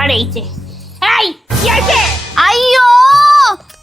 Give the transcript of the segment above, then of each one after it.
আবার এইছে এই কি আছে আইয়ো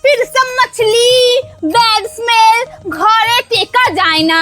ফির সব মছলি ব্যাড স্মেল ঘরে টেকা যায় না।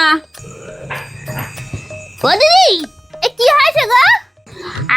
ও দিদি এ কি হয়েছে গো?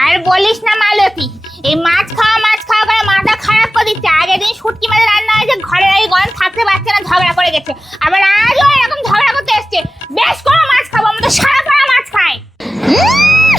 আর বলিস না মালতী এই মাছ খাওয়া মাছ খাওয়া করে মাথা খারাপ করে দিচ্ছে। আগের দিন শুটকি মাছ রান্না হয়েছে ঘরের এই গরম থাকতে পারছে না ঝগড়া করে গেছে। আবার আজও এরকম ঝগড়া করতে এসছে। বেশ করে মাছ খাব আমাদের সারা করা মাছ খায় উম,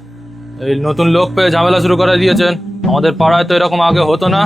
এই নতুন লোক পেয়ে ঝামেলা শুরু করে দিয়েছেন। আমাদের পাড়ায় তো এরকম আগে হতো না।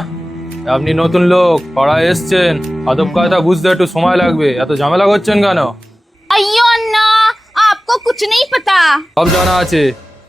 আপনি নতুন লোক পাড়ায় এসছেন। আদব কায়দা বুঝতে একটু সময় লাগবে। এত ঝামেলা করছেন কেন? না আপকো নেই পাতা। সব জানা আছে।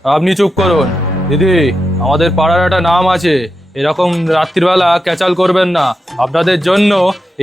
আপনি চুপ করুন। দিদি আমাদের পাড়ার একটা নাম আছে। এরকম রাত্রিবেলা ক্যাচাল করবেন না। আপনাদের জন্য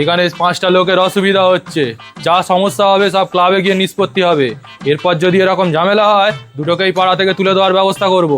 এখানে পাঁচটা লোকের অসুবিধা হচ্ছে। যা সমস্যা হবে সব ক্লাবে গিয়ে নিষ্পত্তি হবে। এরপর যদি এরকম ঝামেলা হয় দুটোকেই পাড়া থেকে তুলে দেওয়ার ব্যবস্থা করব।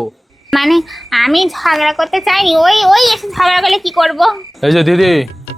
মানে আমি ঝগড়া করতে চাইনি ওই ওই এসে ঝগড়া করলে কি করব? এই যে দিদি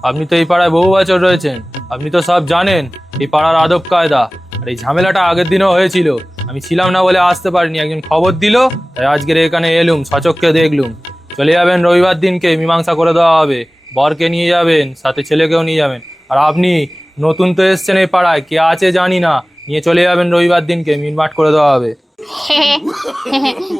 আপনি তো এই পাড়ায় বহু বছর রয়েছেন। আপনি তো সব জানেন এই পাড়ার আদব কায়দা। আর এই ঝামেলাটা আগের দিনও হয়েছিল। আমি ছিলাম না বলে আসতে পারিনি। একজন খবর দিল তাই আজকের এখানে এলুম সচককে দেখলুম। চলে যাবেন রবিবার দিনকে মীমাংসা করে দেওয়া হবে বরকে নিয়ে যাবেন সাথে ছেলেকেও নিয়ে যাবেন আর আপনি নতুন তো এসছেন এই পাড়ায় কে আছে জানি না নিয়ে চলে যাবেন রবিবার দিনকে মিটমাট করে দেওয়া হবে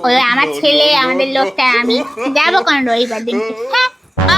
ওই আমার ছেলে আমাদের লোকটা আমি যাবো কোন রবিবার দিন হ্যাঁ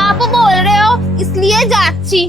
आप बोल रहे हो इसलिए যাচ্ছি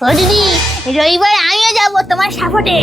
ও দিদি রবিবার আমিও যাবো তোমার সাপোর্টে